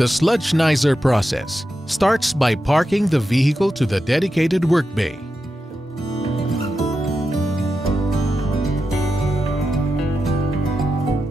The sludgenizer process starts by parking the vehicle to the dedicated work bay.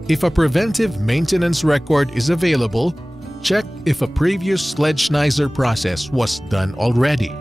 If a preventive maintenance record is available, check if a previous sludgenizer process was done already.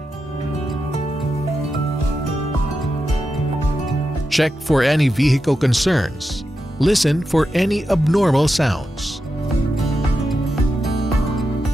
Check for any vehicle concerns. Listen for any abnormal sounds.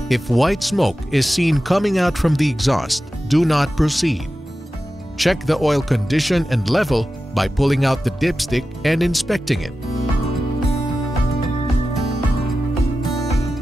If white smoke is seen coming out from the exhaust, do not proceed. Check the oil condition and level by pulling out the dipstick and inspecting it.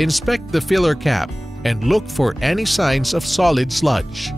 Inspect the filler cap and look for any signs of solid sludge.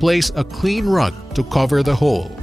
Place a clean rug to cover the hole.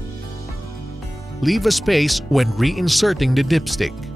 Leave a space when reinserting the dipstick.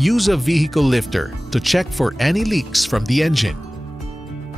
Use a vehicle lifter to check for any leaks from the engine.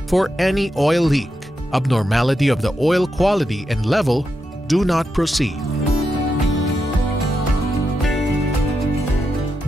For any oil leak, abnormality of the oil quality and level, do not proceed.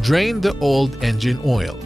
Drain the old engine oil.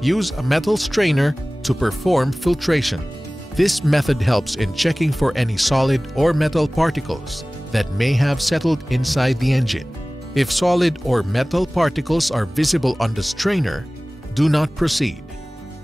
Use a metal strainer to perform filtration. This method helps in checking for any solid or metal particles that may have settled inside the engine. If solid or metal particles are visible on the strainer, do not proceed.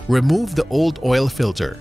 Remove the old oil filter.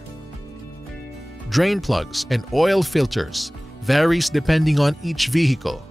Drain plugs and oil filters varies depending on each vehicle.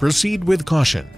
Proceed with caution.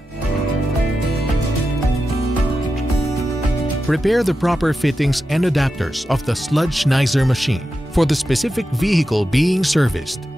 Prepare the proper fittings and adapters of the sludgenizer machine for the specific vehicle being serviced.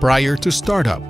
Prior to startup,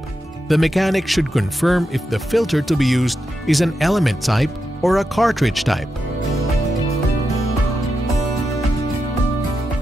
the mechanic should confirm if the filter to be used is an element type or a cartridge type.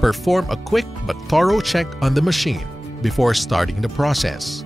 Perform a quick but thorough check on the machine before starting the process.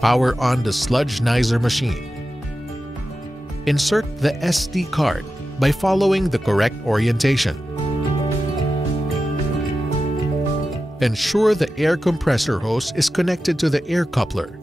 Power on the sludgenizer machine. Insert the SD card by following the correct orientation. Ensure the air compressor hose is connected to the air coupler.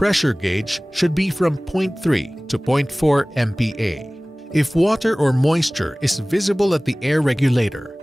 Pressure gauge should be from 0.3 to 0.4 MPa. If water or moisture is visible at the air regulator,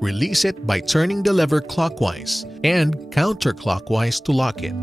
release it by turning the lever clockwise and counterclockwise to lock it.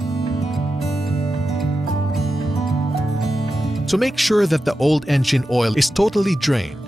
To make sure that the old engine oil is totally drained,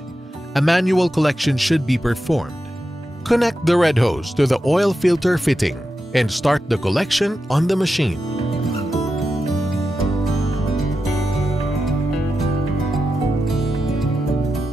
a manual collection should be performed. Connect the red hose to the oil filter fitting and start the collection on the machine.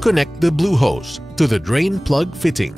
Connect the blue hose to the drain plug fitting.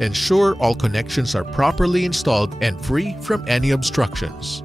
Ensure all connections are properly installed and free from any obstructions.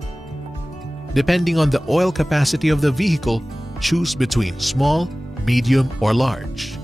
Depending on the oil capacity of the vehicle, choose between small medium, or large.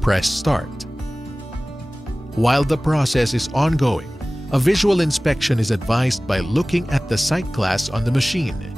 Press Start. While the process is ongoing, a visual inspection is advised by looking at the sight glass on the machine.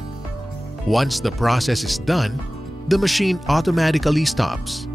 Once the process is done, the machine automatically stops.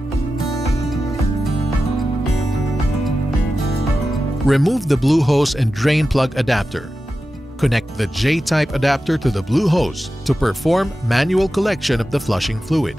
Remove the blue hose and drain plug adapter. Connect the J-type adapter to the blue hose to perform manual collection of the flushing fluid.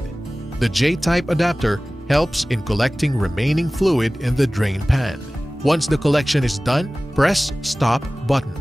The J-type adapter helps in collecting remaining fluid in the drain pan. Once the collection is done, press Stop button.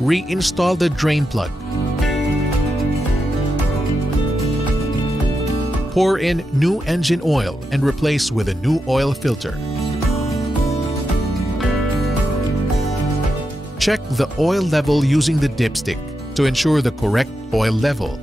Reinstall the drain plug. Pour in new engine oil and replace with a new oil filter. Check the oil level using the dipstick to ensure the correct oil level.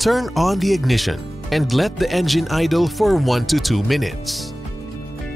Turn on the ignition and let the engine idle for 1 to 2 minutes.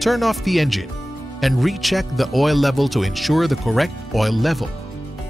Turn off the engine and recheck the oil level to ensure the correct oil level.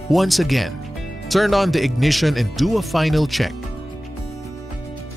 Once again, turn on the ignition and do a final check.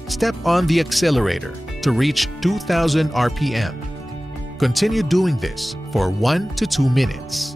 Step on the accelerator to reach 2000 RPM. Continue doing this for 1 to 2 minutes.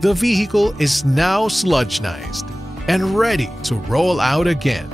The vehicle is now sludgenized and ready to roll out again.